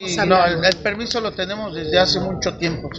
No, el, el permiso lo tenemos desde hace mucho tiempo.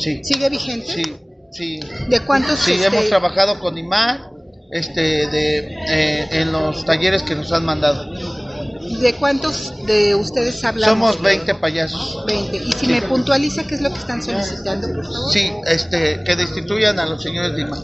Sí, ¿Sigue vigente? sí, sí. ¿De cuántos Sí, este, hemos trabajado con IMAR este, de, eh, en los talleres que nos han mandado. de cuántos de ustedes hablan? Somos 20 payasos. 20. Y si me puntualiza qué es lo que están solicitando, por favor. Sí, este, que destituyan a los señores de IMAR.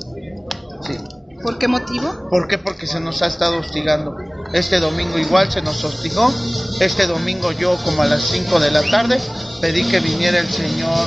Sí. ¿Por qué motivo? ¿Por qué? Porque se nos ha estado hostigando. Este domingo igual se nos hostigó. Este domingo yo como a las 5 de la tarde pedí que viniera el señor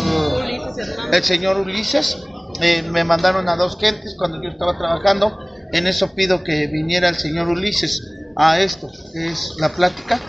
el señor Ulises. Eh, me mandaron a dos gentes cuando yo estaba trabajando. En eso pido que viniera el señor Ulises a esto, que es la plática.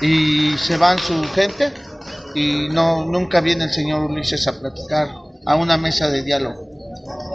Y se van su gente y no nunca viene el señor Ulises a platicar a una mesa de diálogo.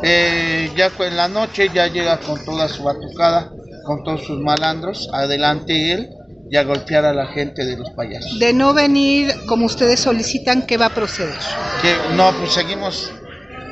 Eh, ya en la noche ya llega con toda su batucada, con todos sus malandros, adelante él y a golpear a la gente de los payasos. De no venir como ustedes solicitan, ¿qué va a proceder? Que, no, pues seguimos,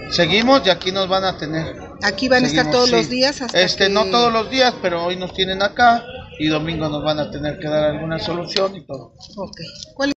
seguimos y aquí nos van a tener. Aquí van a estar todos sí. los días hasta Este, que... no todos los días, pero hoy nos tienen acá y domingo nos van a tener que dar alguna solución y todo. Ok. ¿Cuál